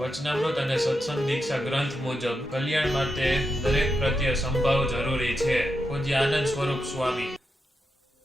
વચનામૃત અને સત્સંગ દીક્ષા ગ્રંથ મુજબ કલ્યાણ માટે દરેક પ્રત્યે સંભાવ જરૂરી છે. પૂજ્ય આનંદ સ્વરૂપ સ્વામી.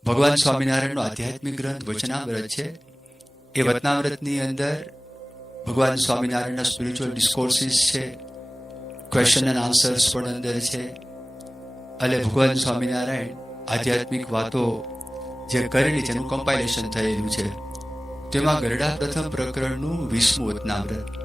ભગવાન સ્વામિનારાયણનો આધ્યાત્મિક ગ્રંથ વચનામૃત છે. એ વચનામૃતની અંદર ભગવાન સ્વામિનારાયણના સ્પિરિચ્યુઅલ ડિસ્કોર્સિસ છે ક્વેશ્ચન એન્ડ આન્સર્સ પણ અંદર છે. અને ભગવાન સ્વામિનારાયણ આધ્યાત્મિક વાતો જે કરેલી જેનું કમ્પાઇલેશન થયેલું છે. તેમાં ગરડા પ્રથમ પ્રકરણનું વીસમું વચનામૃત.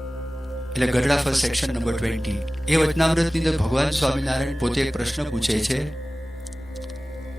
એટલે Gadhada first section number twenty એ વચનામૃતની અંદર ભગવાન સ્વામિનારાયણ પોતે એક પ્રશ્ન પૂછે છે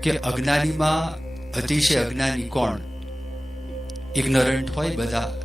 કે અજ્ઞાનીમાં અતિશય અજ્ઞાની કોણ? ઇગ્નોરન્ટ હોય બધા.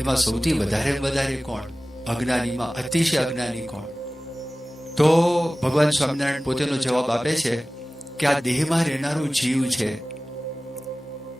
એમાં સૌથી વધારે વધારે કોણ? અજ્ઞાનીમાં અતિશય અજ્ઞાની કોણ? તો ભગવાન સ્વામિનારાયણ પોતેનો જવાબ આપે છે કે આ દેહમાં રહેનારું જીવ છે.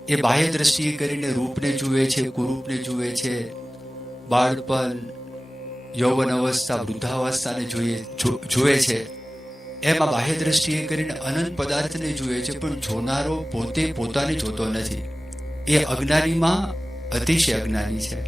એ બાહ્ય દ્રષ્ટિએ કરીને રૂપને જુએ છે, કુરૂપને જુએ છે. બાળપણ યૌવન અવસ્થા વૃદ્ધાવસ્થાને જોઈએ જુએ છે. એમાં બાહ્ય દ્રષ્ટિએ કરીને અનંત પદાર્થને જુએ છે, પણ જોનારો પોતે પોતાને જોતો નથી. એ અજ્ઞાનીમાં અતિશય અજ્ઞાની છે.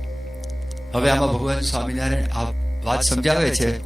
હવે આમાં ભગવાન સ્વામિનારાયણ આ વાત સમજાવે છે.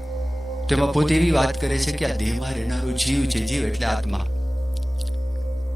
તેમાં પોતે એવી વાત કરે છે કે આ દેહમાં રહેનારો જીવ છે, જીવ એટલે આત્મા.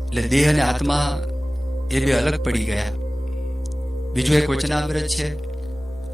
એટલે દેહ અને આત્મા એ બે અલગ પડી ગયા. બીજું એક વચનામૃત છે.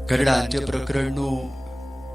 ગરડા અંત્ય પ્રકરણનું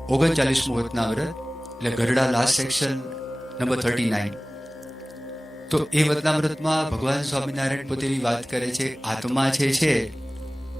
ઓગણચાલીસમું વ્રત એટલે Gadhada last section number thirty nine તો એ વચનામૃતમાં ભગવાન સ્વામિનારાયણ પોતે વાત કરે છે, આત્મા જે છે,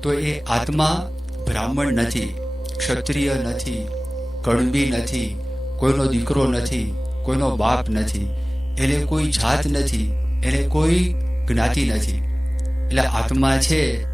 તો એ આત્મા બ્રાહ્મણ નથી, ક્ષત્રિય નથી, કણબી નથી, કોઈનો દીકરો નથી, કોઈનો બાપ નથી, એને કોઈ જાત નથી, એને કોઈ જ્ઞાતિ નથી. એટલે આત્મા છે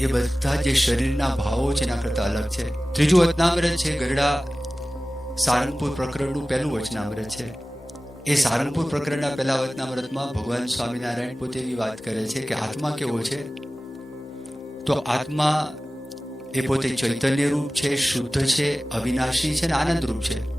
એ બધા જે શરીરના ભાવો છે એના કરતા અલગ છે. ત્રીજું વચનામૃત છે, ગરડા. સારંગપુર પ્રકરણનું પહેલું વચનામૃત છે. એ સારંગપુર પ્રકરણના પહેલા વચનામૃતમાં ભગવાન સ્વામિનારાયણ પોતે એવી વાત કરે છે કે આત્મા કેવો છે? તો આત્મા એ પોતે ચૈતન્ય રૂપ છે, શુદ્ધ છે, અવિનાશી છે અને આનંદ રૂપ છે.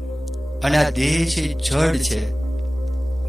અને આ દેહ છે જડ છે,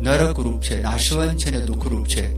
નરક રૂપ છે, નાશવંત છે ને દુઃખરૂપ છે.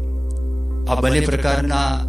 આ બંને પ્રકારના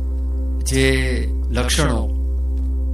જે લક્ષણો.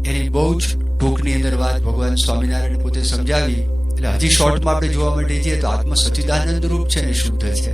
એની બહુ જ ટૂંકની અંદર વાત ભગવાન સ્વામિનારાયણ પોતે સમજાવી, એટલે હજી શોર્ટમાં આપણે જોવા માટે જઈએ તો આત્મ સચિદાનંદ રૂપ છે ને શુદ્ધ છે.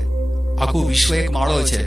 આખું વિશ્વ એક માળો છે.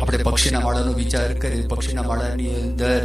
આપણે પક્ષીના માળાનો વિચાર કરીએ, પક્ષીના માળાની અંદર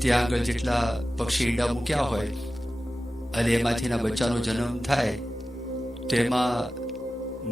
ત્યાં આગળ જેટલા પક્ષી ઈંડા મૂક્યા હોય, અને એમાંથી એના બચ્ચાનો જન્મ થાય તેમાં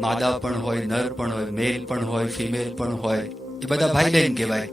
માદા પણ હોય, નર પણ હોય, મેલ પણ હોય, ફિમેલ પણ હોય, એ બધા ભાઈ બહેન કહેવાય.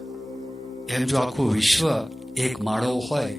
એમ જો આખું વિશ્વ એક માળો હોય,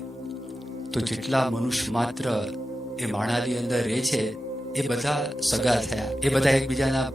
તો જેટલા મનુષ્ય માત્ર એ માળાની અંદર રહે છે, એ બધા સગા થયા. એ બધા એકબીજાના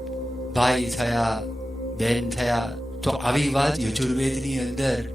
ભાઈ થયા, બેન થયા. તો આવી વાત યજુર્વેદની અંદર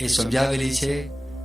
એ સમજાવેલી છે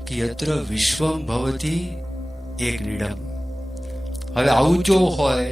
કે યત્ર વિશ્વમ ભવતી એક નિડમ. હવે આવું જો હોય,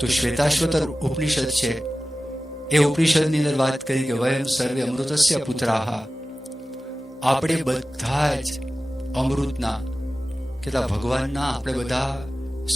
તો શ્વેતાશ્વતર ઉપનિષદ છે. એ ઉપનિષદની અંદર વાત કરી કે વયમ સર્વે અમૃતસ્ય પુત્રાહા. આપણે બધા જ અમૃતના, કેટલા ભગવાનના આપણે બધા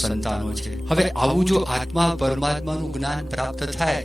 સંતાનો છે. હવે આવું જો આત્મા પરમાત્માનું જ્ઞાન પ્રાપ્ત થાય,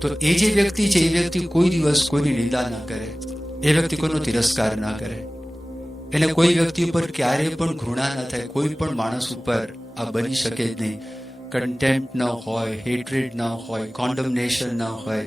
તો એ જે વ્યક્તિ છે, એ વ્યક્તિ કોઈ દિવસ કોઈની નિંદા ના કરે, એ વ્યક્તિ કોઈનો તિરસ્કાર ના કરે. એને કોઈ વ્યક્તિ ઉપર ક્યારેય પણ ઘૃણા ન થાય, કોઈ પણ માણસ ઉપર આ બની શકે જ નહીં. કન્ટેમ્પ ન હોય હેટ્રેડ ન હોય કોન્ડમનેશન ન હોય,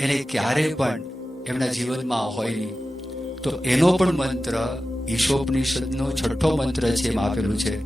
એને ક્યારેય પણ એમના જીવનમાં હોય નહીં. તો એનો પણ મંત્ર ઈશોપનિષદનો છઠ્ઠો મંત્ર છે એમાં આપેલું છે.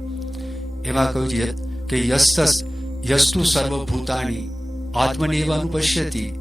એમાં કહ્યું છે કે યસ્તસ યસ્તુ સર્વભૂતાણી આત્મનેવાનું પશ્યતિ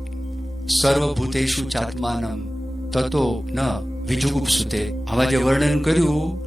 સર્વભૂતેશુ ચાત્માનમ તતો ન વિજુગુપ્સુતે. આમાં જે વર્ણન કર્યું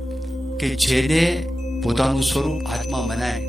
કે જેને પોતાનું સ્વરૂપ આત્મા મનાય,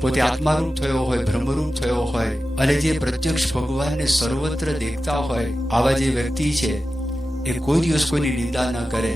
પોતે આત્મારૂપ થયો હોય, બ્રહ્મરૂપ થયો હોય અને જે પ્રત્યક્ષ ભગવાનને સર્વત્ર દેખતા હોય, આવા જે વ્યક્તિ છે એ કોઈ દિવસ કોઈની નિંદા ન કરે,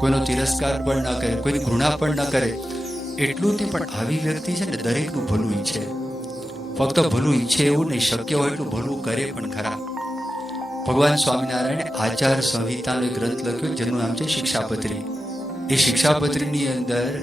કોઈનો તિરસ્કાર પણ ન કરે, કોઈની ઘૃણા પણ ન કરે. એટલું તે પણ આવી વ્યક્તિ છે ને દરેકનું ભલું ઈચ્છે. ફક્ત ભલું ઈચ્છે એવું નહીં, શક્ય હોય એટલું ભલું કરે પણ ખરા. ભગવાન સ્વામિનારાયણે આચાર સંહિતાનો ગ્રંથ લખ્યો, જેનું નામ છે શિક્ષાપત્રી. એ શિક્ષાપત્રીની અંદર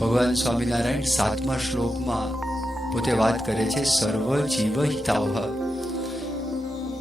ભગવાન સ્વામિનારાયણ સાતમા શ્લોકમાં પોતે વાત કરે છે સર્વ જીવ હિતાવહ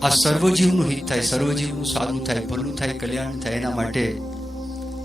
આ સર્વજીવનું હિત થાય, સર્વજીવનું સારું થાય, ભલું થાય, કલ્યાણ થાય એના માટે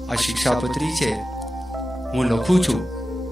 આ શિક્ષાપત્રી છે. હું લખું છું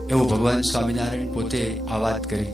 એવું ભગવાન સ્વામિનારાયણ પોતે આ વાત કરી.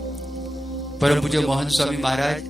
પરમ પૂજ્ય મોહન સ્વામી મહારાજ,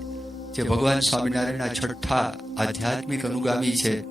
જે ભગવાન સ્વામિનારાયણના છઠ્ઠા આધ્યાત્મિક અનુગામી છે,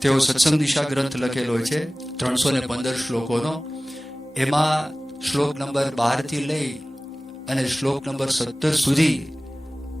તેઓ સત્સંગ દિશા ગ્રંથ લખેલો છે, ત્રણસો ને પંદર શ્લોકોનો. એમાં શ્લોક નંબર બારથી લઈ અને શ્લોક નંબર સત્તર સુધી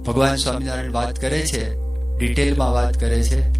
ભગવાન સ્વામિનારાયણ વાત કરે છે, ડિટેલમાં વાત કરે છે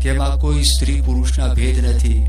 તેમાં કોઈ સ્ત્રી પુરુષના ભેદ નથી,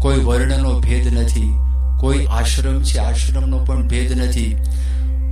કોઈ વર્ણનો ભેદ નથી, કોઈ આશ્રમ છે, આશ્રમનો પણ ભેદ નથી.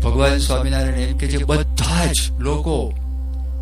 ભગવાન સ્વામિનારાયણ એમ કે જે બધા જ લોકો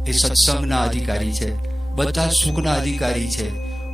એ સત્સંગના અધિકારી છે, બધા જ સુખના અધિકારી છે,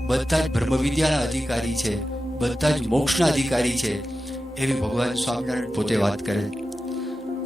બધા જ બ્રહ્મવિદ્યાના અધિકારી છે, બધા જ મોક્ષના અધિકારી છે, એવી ભગવાન સ્વામિનારાયણ પોતે વાત કરે.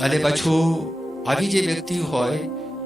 અને પાછું આવી જે વ્યક્તિ હોય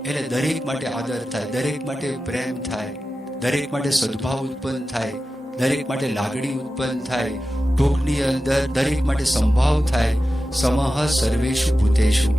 એને દરેક માટે આદર થાય, દરેક માટે પ્રેમ થાય, દરેક માટે સદભાવ ઉત્પન્ન થાય, દરેક માટે લાગણી ઉત્પન્ન થાય, ટૂંકની અંદર દરેક માટે સંભાવ થાય, સમહ સર્વેશુ ભૂતેશુ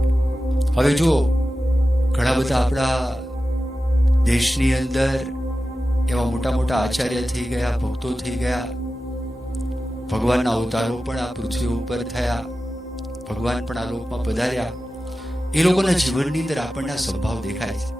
હવે જો ઘણા બધા આપણા દેશની અંદર એવા મોટા મોટા આચાર્ય થઈ ગયા, ભક્તો થઈ ગયા, ભગવાનના અવતારો પણ આ પૃથ્વી ઉપર થયા, ભગવાન પણ આ લોકમાં પધાર્યા. એ લોકોના જીવનની અંદર આપણને સ્વભાવ દેખાય છે.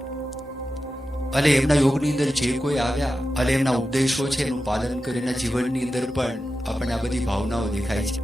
અને એમના યોગની અંદર જે કોઈ આવ્યા અને એમના ઉપદેશો છે એનું પાલન કરીને જીવનની અંદર પણ આપણને આ બધી ભાવનાઓ દેખાય છે.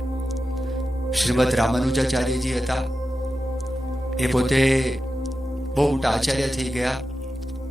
શ્રીમદ રામાનુજાચાર્યજી હતા. એ પોતે બહુ મોટા આચાર્ય થઈ ગયા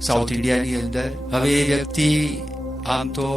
સાઉથ ઇન્ડિયાની અંદર. હવે એ વ્યક્તિ આમ તો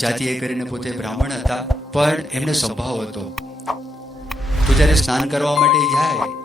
જાતિએ કરીને પોતે બ્રાહ્મણ હતા, પણ એમને સ્વભાવ હતો. તો જ્યારે સ્નાન કરવા માટે જાય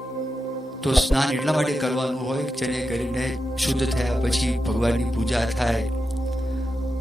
તો સ્નાન એટલા માટે કરવાનું હોય જેને કરીને શુદ્ધ થયા પછી ભગવાનની પૂજા થાય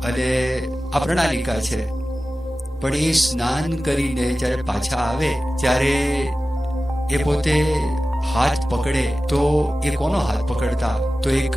અને આ પ્રણાલિકા છે. પણ એ સ્નાન કરીને જ્યારે પાછા આવે ત્યારે એ પોતે હાથ પકડે, તો એ કોનો હાથ પકડતા? તો એક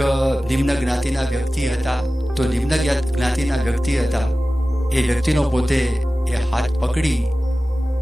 નિમ્ન જ્ઞાતિના વ્યક્તિ હતા. તો નિમ્ન જ્ઞાતિના વ્યક્તિ હતા. એ વ્યક્તિનો પોતે એ હાથ પકડી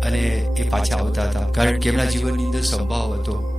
અને એ પાછા આવતા હતા. કારણ કે એમના જીવનની અંદર સંભાવ હતો.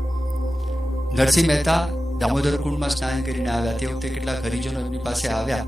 નરસિંહ મહેતા દામોદર કુંડમાં સ્નાન કરીને આવ્યા. તે વખતે કેટલાક હરિજનો એમની પાસે આવ્યા.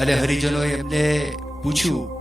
અને હરિજનોએ એમને પૂછ્યું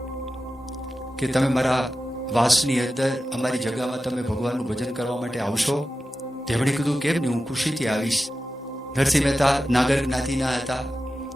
કે તમે મારા વાસની અંદર, અમારી જગામાં તમે ભગવાનનું ભજન કરવા માટે આવશો? તેમણે કીધું, કેમ નહીં? હું ખુશીથી આવીશ. નરસિંહ મહેતા નાગર જ્ઞાતિના હતા.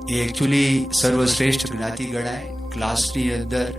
એ એકચ્યુઅલી સર્વશ્રેષ્ઠ જ્ઞાતિ ગણાય. ક્લાસની અંદર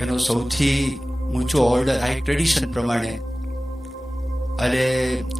એનો સૌથી ઊંચો ઓર્ડર આ ટ્રેડિશન પ્રમાણે અને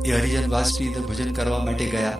એ હરિજન વાસની અંદર ભજન કરવા માટે ગયા.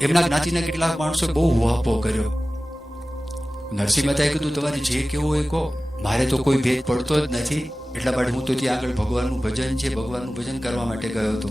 એમના જ્ઞાતિના કેટલાક માણસો બહુ વહાપો કર્યો. નરસિંહ મહેતાએ કીધું, તમારે જે કેવું હોય કહો. મારે તો કોઈ ભેદ પડતો જ નથી. એટલા માટે હું તો ત્યાં આગળ ભગવાનનું ભજન છે, ભગવાનનું ભજન કરવા માટે ગયો હતો.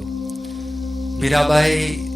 મીરાબાઈ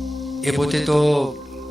એ પોતે તો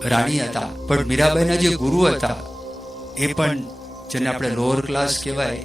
રાણી હતા, પણ મીરાબાઈના જે ગુરુ હતા, એ પણ જેને આપણે લોઅર ક્લાસ કહેવાય,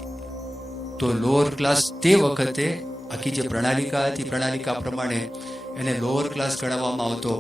તો લોઅર ક્લાસ તે વખતે આખી જે પ્રણાલિકા હતી, પ્રણાલિકા પ્રમાણે એને લોઅર ક્લાસ ગણાવવામાં આવતો,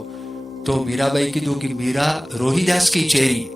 તો મીરાબાઈ કીધું કે, મીરા, રોહિદાસ કી ચેરી?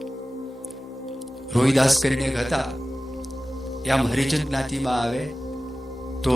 રોહિદાસ કરીને એક હતા એ આમ હરિજન જ્ઞાતિમાં આવે, તો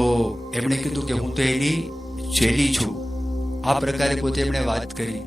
એમણે કીધું કે હું તો એની ચેલી છું. આ પ્રકારે પોતે એમણે વાત કરી.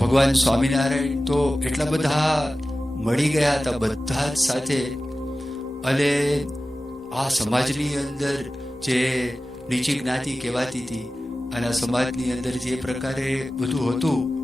ભગવાન સ્વામિનારાયણ તો એટલા બધા મળી ગયા હતા, બધા જ સાથે. અને આ સમાજની અંદર જે નીચી જ્ઞાતિ કહેવાતી હતી. અને સમાજની અંદર જે પ્રકારે બધું હતું,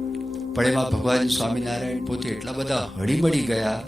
પણ એમાં ભગવાન સ્વામિનારાયણ પોતે એટલા બધા હળીમળી ગયા,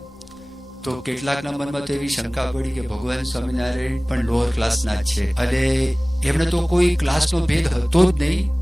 તો કેટલાકના મનમાં તો એવી શંકા પડી કે ભગવાન સ્વામિનારાયણ પણ લોઅર ક્લાસના જ છે. અને એમને તો કોઈ ક્લાસનો ભેદ હતો જ નહીં.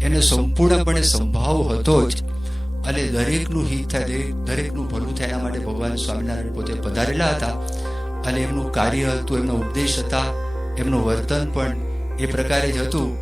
એને સંપૂર્ણપણે સંભાવ હતો જ. અને દરેકનું હિત થાય દરેક દરેકનું ભલું થાય એના માટે ભગવાન સ્વામિનારાયણ પોતે પધારેલા હતા. અને એમનું કાર્ય હતું, એમનો ઉપદેશ હતા. એમનું વર્તન પણ એ પ્રકારે જ હતું.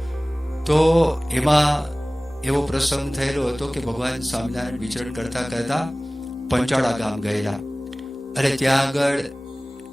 તો એમાં એવો પ્રસંગ થયેલો હતો કે ભગવાન સ્વામિનારાયણ વિચરણ કરતા કરતા પંચાળા ગામ ગયેલા. અને ત્યાં આગળ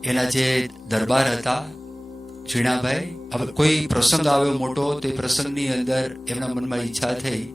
એના જે દરબાર હતા, ઝીણાભાઈ, હવે કોઈ પ્રસંગ આવ્યો મોટો, તો એ પ્રસંગની અંદર એમના મનમાં ઈચ્છા થઈ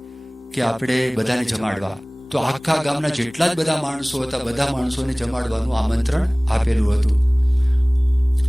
કે આપણે બધાને જમાડવા. તો આખા ગામના જેટલા જ બધા માણસો હતા, બધા માણસોને જમાડવાનું આમંત્રણ આપેલું હતું.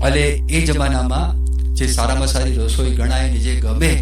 અને એ જમાનામાં જે સારામાં સારી રસોઈ ગણાય ને જે ગમે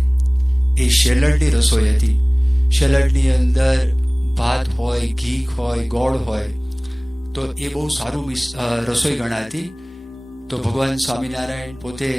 એ શેલડની રસોઈ હતી. શેલડની અંદર ભાત હોય ઘી હોય ગોળ હોય તો એ બહુ સારું રસોઈ ગણાતી. તો ભગવાન સ્વામિનારાયણ પોતે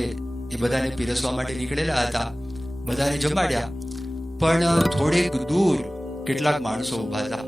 એ બધાને પીરસવા માટે નીકળેલા હતા. બધાને જમાડ્યા. પણ થોડેક દૂર કેટલાક માણસો ઊભા હતા.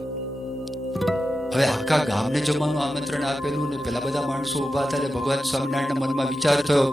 હવે આખા ગામને જમવાનું આમંત્રણ આપેલું ને પેલા બધા માણસો ઊભા હતા એટલે ભગવાન સ્વામિનારાયણના મનમાં વિચાર થયો.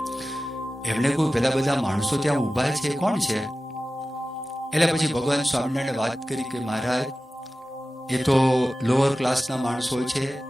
એમને કોઈ પેલા બધા માણસો ત્યાં ઊભા છે? કોણ છે? એટલે પછી ભગવાન સ્વામિનારાયણ વાત કરી કે મહારાજ, એ તો લોઅર ક્લાસના માણસો છે,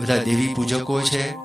બધા દેવી પૂજકો છે.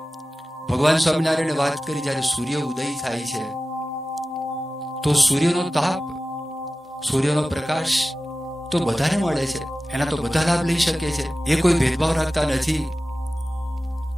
ભગવાન સ્વામિનારાયણે વાત કરી જ્યારે સૂર્ય ઉદય થાય છે, તો સૂર્યનો તાપ, સૂર્યનો પ્રકાશ તો બધાને મળે છે. એના તો બધા લાભ લઈ શકે છે. એ કોઈ ભેદભાવ રાખતા નથી.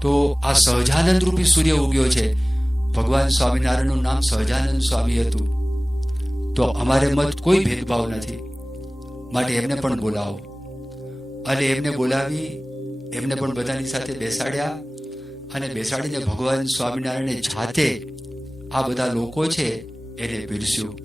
તો આ સહજાનંદ રૂપી સૂર્ય ઉગ્યો છે. ભગવાન સ્વામિનારાયણનું નામ સહજાનંદ સ્વામી હતું. તો અમારે મત કોઈ ભેદભાવ નથી. માટે એમને પણ બોલાવો. અને એમને બોલાવી એમને પણ બધાની સાથે બેસાડ્યા અને બેસાડીને ભગવાન સ્વામિનારાયણે જાતે આ બધા લોકો છે એને પીરસ્યું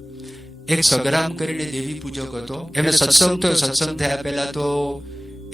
એક સગરામ કરીને દેવી પૂજક હતો. એમને સત્સંગ તો સત્સંગ થયા પહેલા તો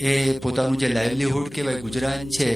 એ પોતાનું જે લાઇવલીહુડ કહેવાય ગુજરાન છે,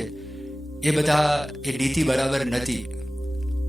એ બધા એ નીતિ બરાબર નથી.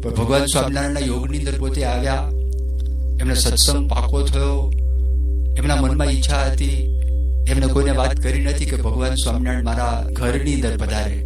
ભગવાન સ્વામિનારાયણના યોગની અંદર પોતે આવ્યા. એમને સત્સંગ પાકો થયો. એમના મનમાં ઈચ્છા હતી. એમને કોઈને વાત કરી નથી કે ભગવાન સ્વામિનારાયણ મારા ઘરની અંદર પધારે.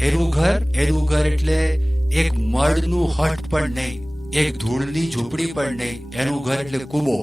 એનું ઘર એનું ઘર એટલે એક મળનું હટ પણ નહીં, એક ધૂળની ઝૂંપડી પણ નહીં. એનું ઘર એટલે કુબો.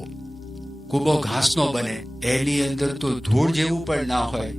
કુબો ઘાસનો બને. એની અંદર તો ધૂળ જેવું પણ ના હોય.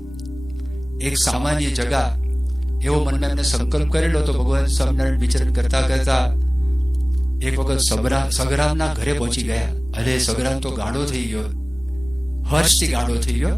એક સામાન્ય જગા એવો મનમાં એમને સંકલ્પ કરેલો તો ભગવાન સ્વામિનારાયણ વિચરણ કરતા કરતા એક વખત સબરા સગરામના ઘરે પહોંચી ગયા. અરે, સગરામ તો ગાળો થઈ ગયો. હર્ષથી ગાળો થઈ ગયો.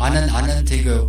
આનંદ આનંદ થઈ ગયો.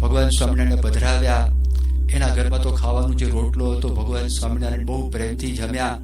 ભગવાન સ્વામિનારાયણ પધરાવ્યા. એના ઘરમાં તો ખાવાનું જે રોટલો હતો, ભગવાન સ્વામિનારાયણ બહુ પ્રેમથી જમ્યા.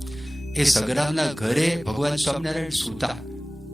એ સગરામના ઘરે ભગવાન સ્વામિનારાયણ સૂતા.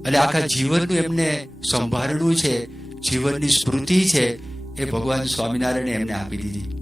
એટલે આખા જીવનનું એમને સંભાળણું છે, જીવનની સ્મૃતિ છે, એ ભગવાન સ્વામિનારાયણે એમને આપી દીધી.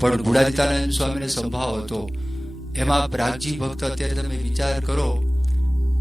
પણ ગુડાદિતાનંદ સ્વામીને સંભાવ હતો. એમાં પ્રાગજી ભક્ત અત્યારે તમે વિચાર કરો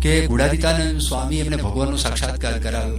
કે ગુડાદિતાનંદ સ્વામી એમને ભગવાનનો સાક્ષાત્કાર કરાવ્યો.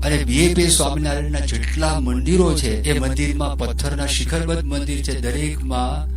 અને બીએપી સ્વામિનારાયણના જેટલા મંદિરો છે, એ મંદિરમાં પથ્થરના શિખરબદ્ધ મંદિર છે. દરેકમાં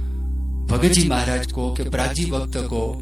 ભગતજી મહારાજ કો કે પ્રાગજી ભક્ત કો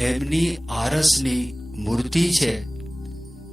એમની આરસની મૂર્તિ છે.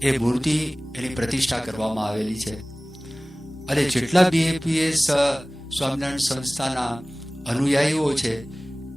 એ મૂર્તિ એની પ્રતિષ્ઠા કરવામાં આવેલી છે. અને જેટલા બીએપીએસ સ્વામિનારાયણ સંસ્થાના અનુયાયીઓ છે,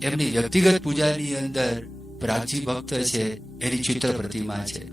એમની વ્યક્તિગત પૂજાની અંદર પ્રાગજી ભક્ત છે, એની ચિત્ર પ્રતિમા છે.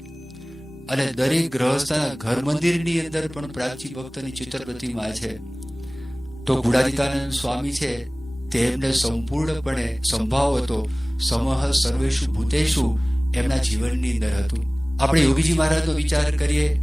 અને દરેક ગ્રહસ્થના ઘર મંદિરની અંદર પણ પ્રાગજી ભક્તની ચિત્ર પ્રતિમા છે. તો ગુડાદિતાનંદ સ્વામી છે તેમને સંપૂર્ણપણે સંભાવ હતો, સમહ સર્વેશુ ભૂતેશુ એમના જીવનની અંદર હતું. આપણે યોગીજી મહારાજનો વિચાર કરીએ.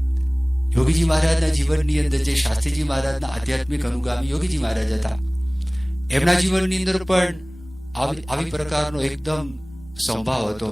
યોગીજી મહારાજના જીવનની અંદર જે શાસ્ત્રીજી મહારાજના આધ્યાત્મિક અનુગામી યોગીજી મહારાજ હતા, એમના જીવનની અંદર પણ આવી પ્રકારનો એકદમ સંભાવ હતો.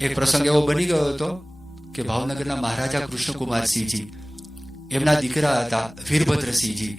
એક પ્રસંગ એવો બની ગયો હતો કે ભાવનગરના મહારાજા કૃષ્ણકુમારસિંહજી, એમના દીકરા હતા વીરભદ્રસિંહજી,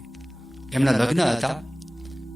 એમના લગ્ન હતા.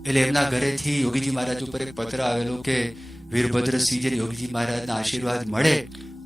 એટલે એમના ઘરેથી યોગીજી મહારાજ ઉપર એક પત્ર આવેલો કે વીરભદ્રસિંહજી યોગીજી મહારાજના આશીર્વાદ મળે.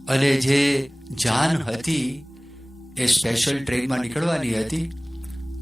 અને જે જાન હતી એ સ્પેશિયલ ટ્રેનમાં નીકળવાની હતી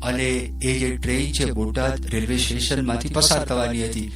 અને એ જે ટ્રેન છે બોટાદ રેલવે સ્ટેશનમાંથી પસાર થવાની હતી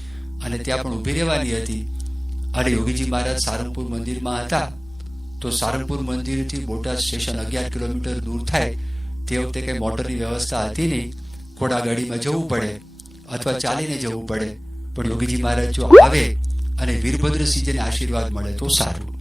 અને ત્યાં પણ ઊભી રહેવાની હતી. અને યોગીજી મહારાજ સારંગપુર મંદિરમાં હતા. તો સારંગપુર મંદિરથી બોટાદ સ્ટેશન અગિયાર કિલોમીટર દૂર થાય તે વખતે કંઈ મોટરની વ્યવસ્થા હતી નહીં. ઘોડાગાડીમાં જવું પડે અથવા ચાલીને જવું પડે. પણ યોગીજી મહારાજ જો આવે અને વીરભદ્રસિંહજીને આશીર્વાદ મળે તો સારું.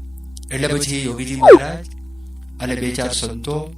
એટલે પછી યોગીજી મહારાજ અને બે ચાર સંતો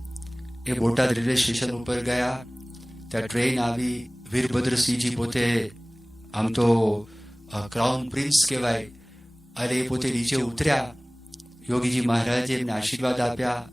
એ બોટાદ રેલવે સ્ટેશન ઉપર ગયા. ત્યાં ટ્રેન આવી. વીરભદ્રસિંહજી પોતે આમ તો ક્રાઉન પ્રિન્સ કહેવાય. અને એ પોતે નીચે ઉતર્યા. યોગીજી મહારાજે એમને આશીર્વાદ આપ્યા.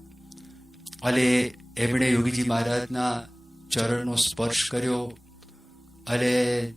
અને એમણે યોગીજી મહારાજના ચરણનો સ્પર્શ કર્યો. અને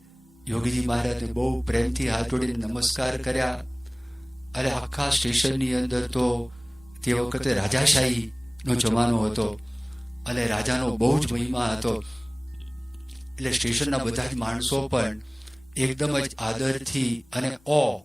યોગીજી મહારાજે બહુ પ્રેમથી હાથ જોડીને નમસ્કાર કર્યા. અને આખા સ્ટેશનની અંદર તો તે વખતે રાજાશાહીનો જમાનો હતો. અને રાજાનો બહુ જ મહિમા હતો. એટલે સ્ટેશનના બધા જ માણસો પણ એકદમ જ આદરથી અને ઓ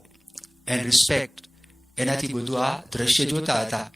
એન્ડ રિસ્પેક્ટ એનાથી બધું આ દ્રશ્ય જોતા હતા.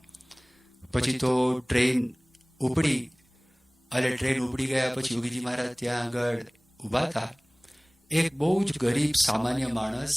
પછી તો ટ્રેન ઉપડી. અને ટ્રેન ઉપડી ગયા પછી યોગીજી મહારાજ ત્યાં આગળ ઊભા હતા. એક બહુ જ ગરીબ સામાન્ય માણસ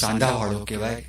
સાંધાવાળો કહેવાય.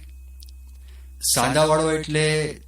સાંધાવાળો એટલે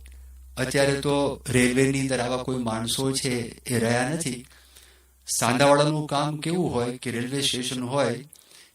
અત્યારે તો રેલવેની અંદર આવા કોઈ માણસો છે એ રહ્યા નથી. સાંધાવાળાનું કામ કેવું હોય કે રેલવે સ્ટેશન હોય,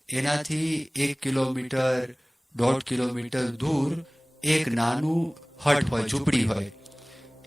એનાથી એક કિલોમીટર, દોઢ કિલોમીટર દૂર એક નાનું હટ હોય, ઝૂંપડી હોય.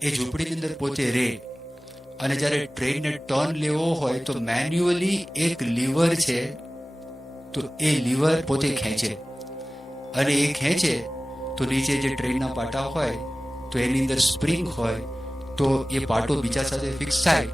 એ ઝૂંપડીની અંદર પોતે રહે અને જ્યારે ટ્રેનને ટર્ન લેવો હોય તો મેન્યુઅલી એક લીવર છે, તો એ લીવર પોતે ખેંચે. અને એ ખેંચે તો નીચે જે ટ્રેનના પાટા હોય તો એની અંદર સ્પ્રિંગ હોય, તો એ પાટો બીજા સાથે ફિક્સ થાય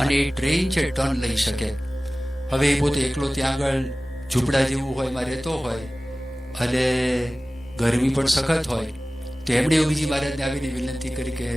અને એ ટ્રેન છે ટર્ન લઈ શકે. હવે એ પોતે એકલો ત્યાં આગળ ઝૂંપડા જેવું હોય, એમાં રહેતો હોય અને ગરમી પણ સખત હોય, તો એમણે યોગીજી મહારાજને આવીને વિનંતી કરી કે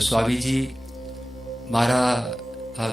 સ્વામીજી, મારા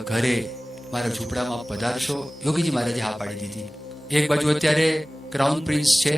ઘરે મારા ઝૂંપડામાં પધારશો. યોગીજી મહારાજે હા પાડી દીધી. એક બાજુ અત્યારે ક્રાઉન પ્રિન્સ છે,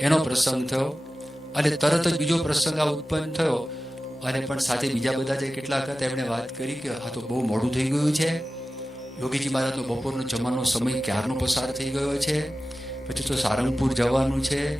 એનો પ્રસંગ થયો. અને તરત જ બીજો પ્રસંગ આ ઉત્પન્ન થયો. અને પણ સાથે બીજા બધા જે કેટલાક હતા, એમણે વાત કરી કે આ તો બહુ મોડું થઈ ગયું છે. યોગીજી મહારાજનો બપોરનો જમવાનો સમય ક્યારનો પસાર થઈ ગયો છે? પછી તો સારંગપુર જવાનું છે.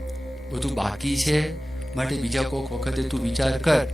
બધું બાકી છે. માટે બીજા કોઈક વખતે તું વિચાર કર.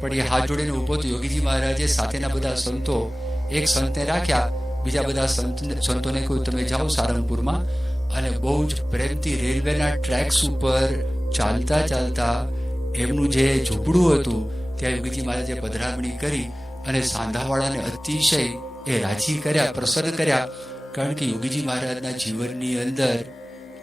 પણ એ હાથ જોડીને ઊભો તો યોગીજી મહારાજે સાથેના બધા સંતો એક સંતને રાખ્યા. બીજા બધા સંત સંતોને કહ્યું, તમે જાઓ સારંગપુરમાં. અને બહુ જ પ્રેમથી રેલવેના ટ્રેક્સ ઉપર ચાલતા ચાલતા એમનું જે ઝૂંપડું હતું, ત્યાં યોગીજી મહારાજે પધરામણી કરી અને સાંધાવાળાને અતિશય એ રાજી કર્યા, પ્રસન્ન કર્યા, કારણ કે યોગીજી મહારાજના જીવનની અંદર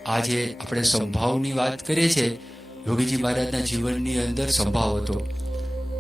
આજે આપણે સંભાવની વાત કરીએ છીએ. યોગીજી મહારાજના જીવનની અંદર સંભાવ હતો.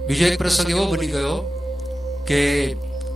બીજો એક પ્રસંગ એવો બની ગયો કે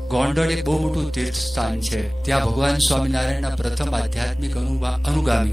ગોંડલ એક બહુ મોટું તીર્થ સ્થાન છે. ત્યાં ભગવાન સ્વામિનારાયણના પ્રથમ આધ્યાત્મિક અનુગા- અનુગામી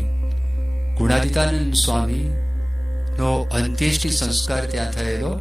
ગુણાદિતાનંદ સ્વામી નો અંત્યેષ્ટિ સંસ્કાર ત્યાં થયેલો?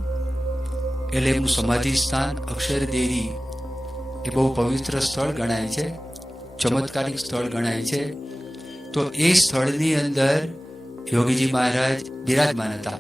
એટલે એમનું સમાધિ સ્થાન અક્ષરદેરી. એ બહુ પવિત્ર સ્થળ ગણાય છે, ચમત્કારિક સ્થળ ગણાય છે. તો એ સ્થળની અંદર યોગીજી મહારાજ બિરાજમાન હતા.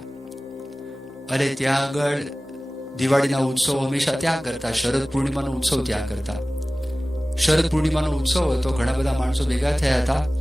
અને ત્યાં આગળ દિવાળીના ઉત્સવ હંમેશા ત્યાં કરતા, શરદ પૂર્ણિમાનો ઉત્સવ ત્યાં કરતા. શરદ પૂર્ણિમાનો ઉત્સવ હતો, ઘણા બધા માણસો ભેગા થયા હતા.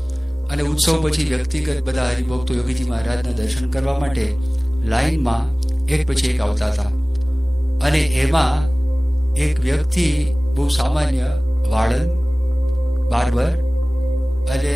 અને ઉત્સવ પછી વ્યક્તિગત બધા હરિભક્તો યોગીજી મહારાજના દર્શન કરવા માટે લાઈનમાં એક પછી એક આવતા હતા. અને એમાં એક વ્યક્તિ બહુ સામાન્ય વાળંદ, બાર્બર અને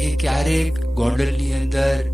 એ ક્યારેક ગોંડલની અંદર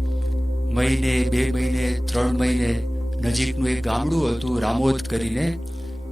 મહિને, બે મહિને, ત્રણ મહિને નજીકનું એક ગામડું હતું, રામોદ કરીને,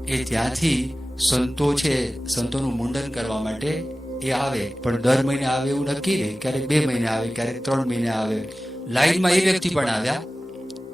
એ ત્યાંથી સંતો છે, સંતોનું મુંડન કરવા માટે એ આવે. પણ દર મહિને આવે એવું નક્કી નહીં. ક્યારેક બે મહિને આવે ક્યારેક ત્રણ મહિને આવે. લાઈનમાં એ વ્યક્તિ પણ આવ્યા.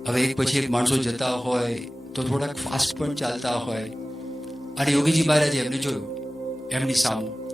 હવે એક પછી એક માણસો જતા હોય તો થોડાક ફાસ્ટ પણ ચાલતા હોય. અને યોગીજી મહારાજે એમને જોયું એમની સામું.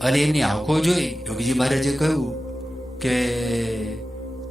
અને એમની આંખો જોઈ યોગીજી મહારાજે કહ્યું કે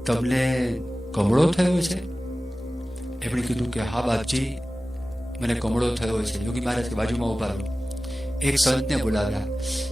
તમને કમળો થયો છે? એમણે કીધું કે હા બાપજી મને કમળો થયો છે. યોગી મહારાજ કે બાજુમાં ઊભા રહો. એક સંતને બોલાવ્યા.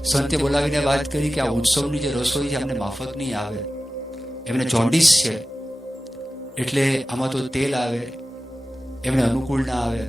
સંતે બોલાવીને વાત કરી કે આ ઉત્સવની જે રસોઈ છે, અમને માફક નહીં આવે. એમને જોન્ડિસ છે. એટલે આમાં તો તેલ આવે, એમને અનુકૂળ ના આવે.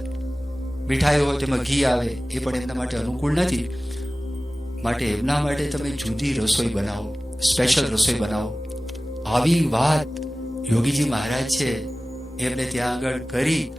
મીઠાઈ હોય તેમાં ઘી આવે, એ પણ એમના માટે અનુકૂળ નથી. માટે એમના માટે તમે જુદી રસોઈ બનાવો સ્પેશિયલ રસોઈ બનાવો. આવી વાત યોગીજી મહારાજ છે. એમને ત્યાં આગળ કરી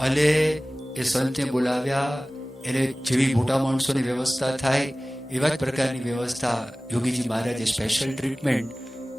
અને એ સંતને બોલાવ્યા એને જેવી મોટા માણસોની વ્યવસ્થા થાય, એવા જ પ્રકારની વ્યવસ્થા યોગીજી મહારાજે સ્પેશિયલ ટ્રીટમેન્ટ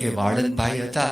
એ વાળંદભાઈ હતા,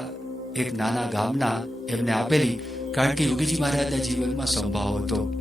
એક નાના ગામના, એમને આપેલી, કારણ કે યોગીજી મહારાજના જીવનમાં સંભાવ હતો.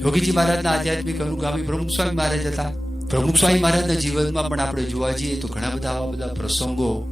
યોગીજી મહારાજના આધ્યાત્મિક અનુગામી પ્રમુખ સ્વામી મહારાજ હતા. પ્રમુખ સ્વામી મહારાજના જીવનમાં પણ આપણે જોવા જઈએ તો ઘણા બધા આવા બધા પ્રસંગો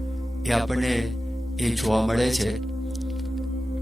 એ આપણને એ જોવા મળે છે.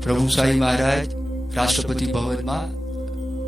પ્રમુખ સ્વામી મહારાજ રાષ્ટ્રપતિ ભવનમાં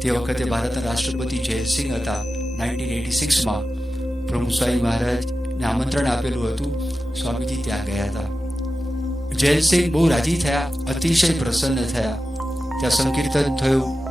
તે વખતે ભારતના રાષ્ટ્રપતિ જયસિંહ હતા. નાઇન્ટીન એટી સિક્સમાં પ્રમુખ સ્વામી મહારાજને આમંત્રણ આપેલું હતું. સ્વામીજી ત્યાં ગયા હતા. જયસિંહ બહુ રાજી થયા, અતિશય પ્રસન્ન થયા. ત્યાં સંકીર્તન થયું.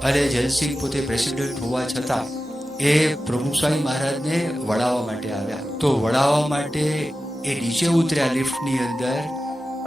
અને જયસિંહ પોતે પ્રેસિડેન્ટ હોવા છતાં એ પ્રમુખ સ્વામી મહારાજને વડાવવા માટે આવ્યા. તો વડાવવા માટે એ નીચે ઉતર્યા લિફ્ટની અંદર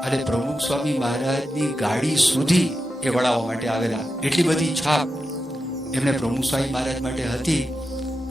અને પ્રમુખ સ્વામી મહારાજની ગાડી સુધી એ વડાવવા માટે આવેલા. એટલી બધી છાપ એમને પ્રમુખ સ્વામી મહારાજ માટે હતી,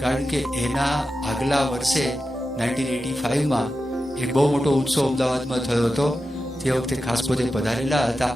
કારણ કે એના આગલા વર્ષે નાઇન્ટીન એટી ફાઇવમાં એક બહુ મોટો ઉત્સવ અમદાવાદમાં થયો હતો. તે વખતે ખાસ પોતે પધારેલા હતા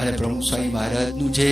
અને પ્રમુખ સ્વામી મહારાજનું જે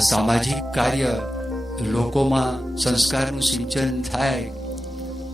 સામાજિક કાર્ય લોકોમાં સંસ્કારનું સિંચન થાય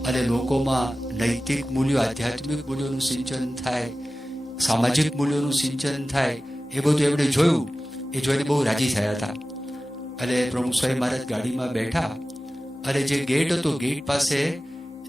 અને લોકોમાં નૈતિક મૂલ્યો, આધ્યાત્મિક મૂલ્યોનું સિંચન થાય, સામાજિક મૂલ્યોનું સિંચન થાય, એ બધું એમણે જોયું. એ જોઈને બહુ રાજી થયા હતા. અને પ્રમુખ સ્વામી મહારાજ ગાડીમાં બેઠા. અને જે ગેટ હતો ગેટ પાસે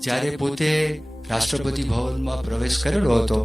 જ્યારે પોતે રાષ્ટ્રપતિ ભવનમાં પ્રવેશ કરેલો હતો,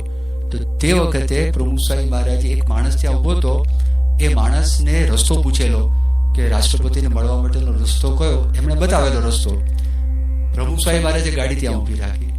તો તે વખતે પ્રમુખ સ્વામી મહારાજે એક માણસ ત્યાં ઊભો હતો. એ માણસને રસ્તો પૂછેલો કે રાષ્ટ્રપતિને મળવા માટેનો રસ્તો કયો? એમણે બતાવેલો રસ્તો. પ્રમુખ સ્વામી મહારાજે ગાડી ત્યાં ઊભી રાખી.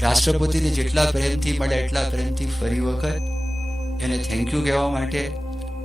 રાષ્ટ્રપતિને જેટલા પ્રેમથી મળે એટલા પ્રેમથી ફરી વખત એને થેન્ક યુ કહેવા માટે,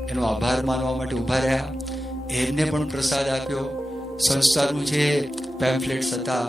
એનો આભાર માનવા માટે ઊભા રહ્યા. એમને પણ પ્રસાદ આપ્યો. સંસ્થાનું જે પેમ્ફલેટ્સ હતા,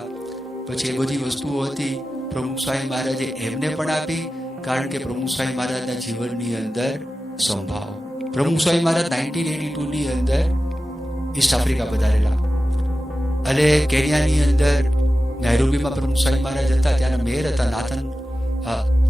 પછી એ બધી વસ્તુઓ હતી, પ્રમુખ સ્વામી મહારાજે એમને પણ આપી, કારણ કે પ્રમુખ સ્વામી મહારાજના જીવનની અંદર સંભાવ. પ્રમુખ સ્વામી મહારાજ નાઇન્ટીન એટી ટુની અંદર ઈસ્ટ આફ્રિકા પધારેલા. અને કેન્યાની અંદર નૈરોબીમાં પ્રમુખ સ્વામી મહારાજ હતા, ત્યાંના મેયર હતા, નાથન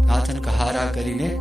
નાથન કહારા કરીને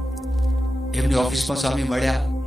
એમની ઓફિસમાં સ્વામી મળ્યા.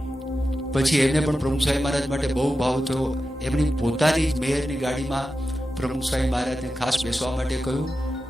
પછી એમને પણ પ્રમુખ સ્વામી મહારાજ માટે બહુ ભાવ થયો. એમની પોતાની મેયરની ગાડીમાં પ્રમુખ સ્વામી મહારાજને ખાસ બેસવા માટે કહ્યું.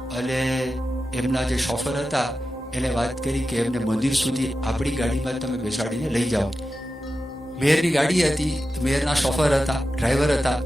અને એમના જે શોફર હતા, એને વાત કરી કે એમને મંદિર સુધી આપણી ગાડીમાં તમે બેસાડીને લઈ જાઓ. મેયરની ગાડી હતી, મેયરના શોફર હતા, ડ્રાઈવર હતા.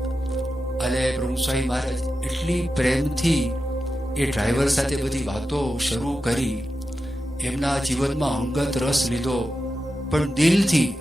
અને પ્રમુખ સ્વામી મહારાજ એટલી પ્રેમથી એ ડ્રાઈવર સાથે બધી વાતો શરૂ કરી. એમના જીવનમાં અંગત રસ લીધો. પણ દિલથી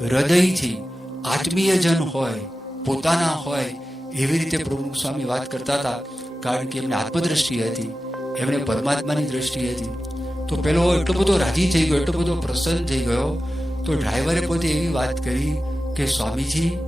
હૃદયથી આત્મીયજન હોય, પોતાના હોય, એવી રીતે પ્રભુ સ્વામી વાત કરતા હતા, કારણ કે એમને આત્મદ્રષ્ટિ હતી, એમને પરમાત્માની દ્રષ્ટિ હતી. તો પેલો એટલો બધો રાજી થઈ ગયો, એટલો બધો પ્રસન્ન થઈ ગયો, તો ડ્રાઈવરે પોતે એવી વાત કરી કે, સ્વામીજી,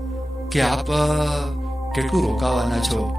કે આપ કેટલું રોકાવાના છો?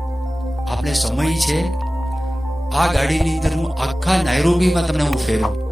આપણે સમય છે? આ ગાડીની અંદર હું આખા નાયરોબીમાં તમને હું ફેરવું.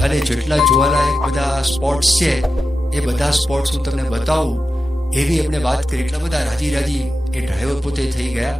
અને જેટલા જોવાલાયક બધા સ્પોટ્સ છે એ બધા સ્પોટ્સ હું તમને બતાવું. એવી એમને વાત કરી. એટલા બધા રાજી રાજી એ ડ્રાઈવર પોતે થઈ ગયા.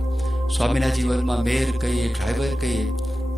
સ્વામીના જીવનમાં મેયર કહીએ ડ્રાઈવર કહીએ.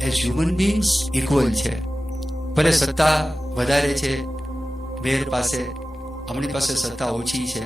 એઝ હ્યુમન બિંગ્સ ઇક્વલ છે. ભલે સત્તા વધારે છે મેયર પાસે અમની પાસે સત્તા ઓછી છે.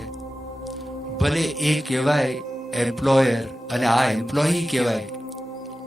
ભલે એ કહેવાય એમ્પ્લોયર અને આ એમ્પ્લોયી કહેવાય,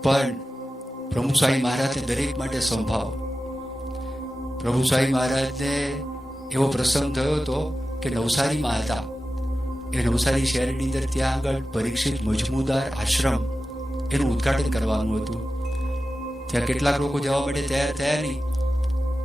પણ પ્રભુ સ્વામી મહારાજને દરેક માટે સંભાવ. પ્રભુ સ્વામી મહારાજને એવો પ્રસંગ થયો હતો કે નવસારીમાં હતા એ નવસારી શહેરની અંદર ત્યાં આગળ પરીક્ષિત મજમુદાર આશ્રમ એનું ઉદ્ઘાટન કરવાનું હતું. ત્યાં કેટલાક લોકો જવા માટે તૈયાર થયા નહીં.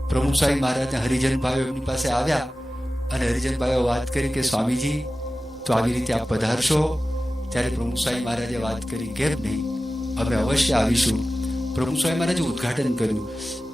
પ્રમુખ સ્વામી મહારાજને હરિજનભાઈઓ એમની પાસે આવ્યા અને હરિજનભાઈઓ વાત કરી કે, સ્વામીજી, તો આવી રીતે આપ પધારશો? ત્યારે પ્રમુખ સ્વામી મહારાજે વાત કરી, કેમ નહીં? અમે અવશ્ય આવીશું. પ્રમુખ સ્વામી મહારાજે ઉદ્ઘાટન કર્યું.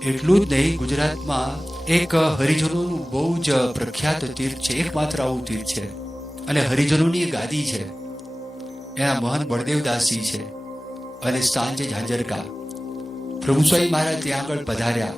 એટલું જ નહીં, ગુજરાતમાં એક હરિજનોનું બહુ જ પ્રખ્યાત તીર્થ છે, એકમાત્ર આવું તીર્થ છે. અને હરિજનોની ગાદી છે. એના મહંત બળદેવદાસજી છે. અને છે ઝાંઝરકા. પ્રભુસ્વામી મહારાજ ત્યાં આગળ પધાર્યા.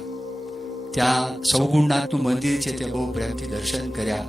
ત્યાં સૌગુણનાથનું મંદિર છે તે બહુ પ્રેમથી દર્શન કર્યા.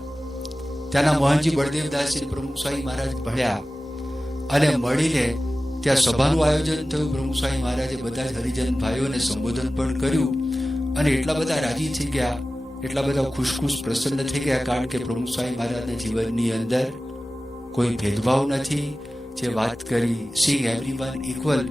ત્યાંના મહંતજી બળદેવદાસજી પ્રમુખસ્વામી મહારાજ ભળ્યા અને મળીને ત્યાં સભાનું આયોજન થયું. પ્રમુખસ્વામી મહારાજે બધા જ હરિજન ભાઈઓને સંબોધન પણ કર્યું. અને એટલા બધા રાજી થઈ ગયા. એટલા બધા ખુશખુશ પ્રસન્ન થઈ ગયા, કારણ કે પ્રમુખ સ્વામી મહારાજના જીવનની અંદર કોઈ ભેદભાવ નથી. જે વાત કરી સિંગ એવરીવન ઇક્વલ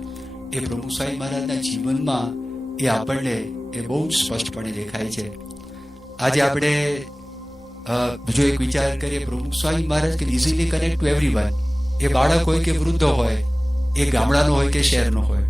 એ પ્રમુખ સ્વામી મહારાજના જીવનમાં એ આપણને, એ બહુ જ સ્પષ્ટપણે દેખાય છે. આજે આપણે બીજો એક વિચાર કરીએ, પ્રમુખ સ્વામી મહારાજ કે ઇઝીલી કનેક્ટ ટુ એવરીવન એ બાળક હોય કે વૃદ્ધ હોય, એ ગામડાનો હોય કે શહેરનો હોય.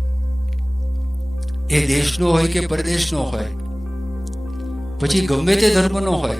એ દેશનો હોય કે પરદેશનો હોય? પછી ગમે તે ધર્મનો હોય,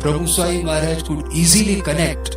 Prabhu Swami Maharaj could easily connect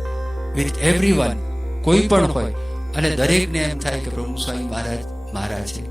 with everyone કોઈ પણ હોય, અને દરેકને એમ થાય કે પ્રભુ સ્વામી મહારાજ મારા છે.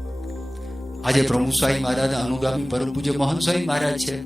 આજે પ્રભુ સ્વામી મહારાજના અનુગામી પરમ પૂજ્ય મહંત સ્વામી મહારાજ છે.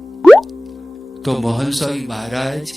તો મહંત સ્વામી મહારાજ,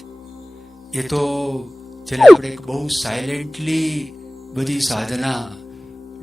એ તો જેને આપણે બહુ સાયલેન્ટલી બધી સાધના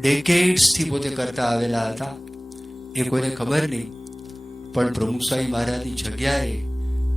ડેકેડ્સથી પોતે કરતા આવેલા હતા. એ કોઈને ખબર નહીં. પણ પ્રમુખ મહારાજની જગ્યાએ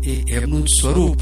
એ એમનું જ સ્વરૂપ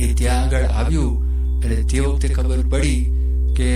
એ ત્યાં આગળ આવ્યું અને તે વખતે ખબર પડી કે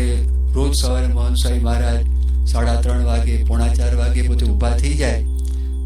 રોજ સવારે મોહન મહારાજ સાડા ત્રણ વાગે, પોણા ચાર વાગે પોતે ઊભા થઈ જાય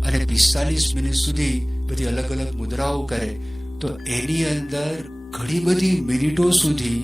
અને પિસ્તાલીસ મિનિટ સુધી બધી અલગ અલગ મુદ્રાઓ કરે. તો એની અંદર ઘણી બધી મિનિટો સુધી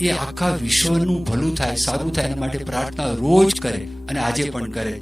એ આખા વિશ્વનું ભલું થાય, સારું થાય એના માટે પ્રાર્થના રોજ કરે અને આજે પણ કરે.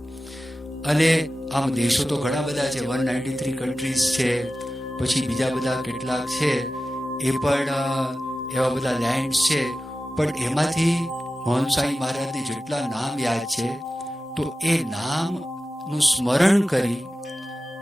અને આમ દેશો તો ઘણા બધા છે વન નાઇન્ટી થ્રી કન્ટ્રીઝ છે, પછી બીજા બધા કેટલાક છે, એ પણ એવા બધા લેન્ડ છે. પણ એમાંથી મોહન સ્વામી મહારાજને જેટલા નામ યાદ છે, તો એ નામનું સ્મરણ કરી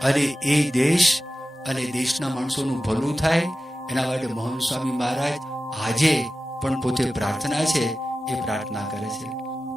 અને એ દેશ અને દેશના માણસોનું ભલું થાય, એના માટે મોહન સ્વામી મહારાજ આજે પણ પોતે પ્રાર્થના છે, એ પ્રાર્થના કરે છે.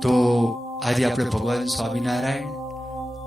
તો આજે આપણે ભગવાન સ્વામિનારાયણ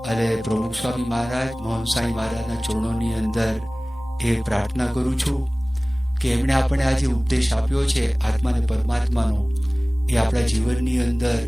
અને પ્રમુખ સ્વામી મહારાજ મોહનસાઈ મહારાજના ચરણોની અંદર એ પ્રાર્થના કરું છું કે એમણે આપણે આજે ઉપદેશ આપ્યો છે આત્મા અને પરમાત્માનો. એ આપણા જીવનની અંદર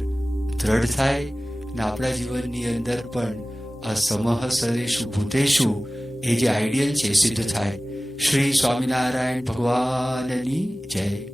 દ્રઢ થાય અને આપણા જીવનની અંદર પણ આ સમહ સરેશુ ભૂતેશુ એ જે આઈડિયલ છે સિદ્ધ થાય. શ્રી સ્વામિનારાયણ ભગવાનની જય.